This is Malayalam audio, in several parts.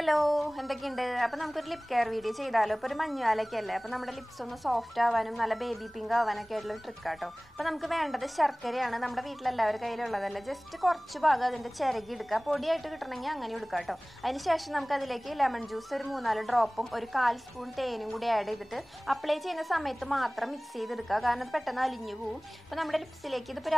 ഹലോ എന്തൊക്കെയുണ്ട്? അപ്പോൾ നമുക്കൊരു ലിപ് കെയർ വീഡിയോ ചെയ്താലോ? ഇപ്പോൾ ഒരു മഞ്ഞുവാലക്കല്ലേ അപ്പോൾ നമ്മുടെ ലിപ്സ് ഒന്ന് സോഫ്റ്റ് ആവാനും നല്ല ബേബി പിങ്ക് ആവാനൊക്കെ ആയിട്ടുള്ള ട്രിക്ക് ആട്ടോ. അപ്പോൾ നമുക്ക് വേണ്ടത് ശർക്കരയാണ്. നമ്മുടെ വീട്ടിലെല്ലാവരുടെ കയ്യിലുള്ളതല്ല? ജസ്റ്റ് കുറച്ച് ഭാഗം അതിന്റെ ചിരകി എടുക്കുക. പൊടിയായിട്ട് കിട്ടണമെങ്കിൽ അങ്ങനെ എടുക്കുക കേട്ടോ. അതിന് ശേഷം നമുക്ക് അതിലേക്ക് ലെമൺ ജ്യൂസ് ഒരു മൂന്നാൽ ഡ്രോപ്പും ഒരു കാൽ സ്പൂൺ തേനും കൂടി ആഡ് ചെയ്തിട്ട് അപ്ലൈ ചെയ്യുന്ന സമയത്ത് മാത്രം മിക്സ് ചെയ്തെടുക്കുക. കാരണം അത് പെട്ടെന്ന് അലിഞ്ഞു പോകും അപ്പോൾ നമ്മുടെ ലിപ്സിലേക്ക് ഇതിപ്പോൾ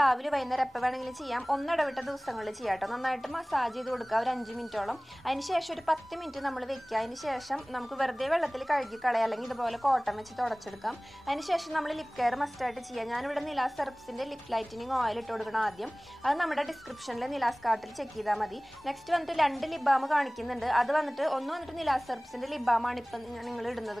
രാവിലെ വൈകുന്നേരം എപ്പോൾ വേണമെങ്കിലും ചെയ്യാം. ഒന്നിടവിട്ട ദിവസങ്ങളിൽ ചെയ്യാം കേട്ടോ. നന്നായിട്ട് മസാജ് ചെയ്ത് കൊടുക്കുക. ഒരു അഞ്ച് മിനിറ്റോളം അതിന് ശേഷം ഒരു പത്ത് മിനിറ്റ് നമ്മൾ വെക്കുക. അതിന് ശേഷം നമുക്ക് വെറുതെ വെള്ളത്തിൽ കഴുകി കളയാം. അല്ലെങ്കിൽ ഇതുപോലെ കോട്ടൺ വെച്ച് തുടച്ചെടുക്കാം. അതിന് ശേഷം നമ്മൾ ലിപ് കെയർ മസ്റ്റായിട്ട് ചെയ്യാം. ഞാനിവിടെ നിലാസ് സെറപ്സിന്റെ ലിപ് ലൈറ്റനിങ് ഓയിൽ ഇട്ട് കൊടുക്കണം ആദ്യം. അത് നമ്മുടെ ഡിസ്ക്രിപ്ഷനിൽ നിലാസ് കാർട്ടിൽ ചെക്ക് ചെയ്താൽ മതി. നെക്സ്റ്റ് വന്നിട്ട് രണ്ട് ലിപ് ബാം കാണിക്കുന്നുണ്ട്. അത് വന്നിട്ട് ഒന്ന് വന്നിട്ട് നിലാസ് സെറപ്സിന്റെ ലിപ് ബാമാണ് ഇപ്പം നിങ്ങൾ ഇടുന്നത്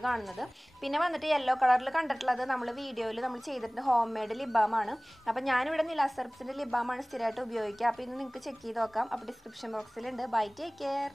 കാണുന്നത്. പിന്നെ വന്നിട്ട് യെല്ലോ കളറിൽ കണ്ടിട്ടുള്ളത് നമ്മൾ വീഡിയോയിൽ നമ്മൾ ചെയ്തിട്ടുണ്ട്. ഹോം മെയ്ഡ് ലിപ് ബാമാണ് അപ്പം ഞാനിവിടെ നിലാസ് സെറപ്സിന്റെ ലിപ് ബാമാണ് സ്ഥിരമായിട്ട് ഉപയോഗിക്കുക. അപ്പോൾ ഇത് നിങ്ങൾക്ക് ചെക്ക് ചെയ്ത് നോക്കാം. അപ്പോൾ ഡിസ്ക്രിപ്ഷൻ ബോക്സിലുണ്ട് ബൈ ടേക്ക് കെയർ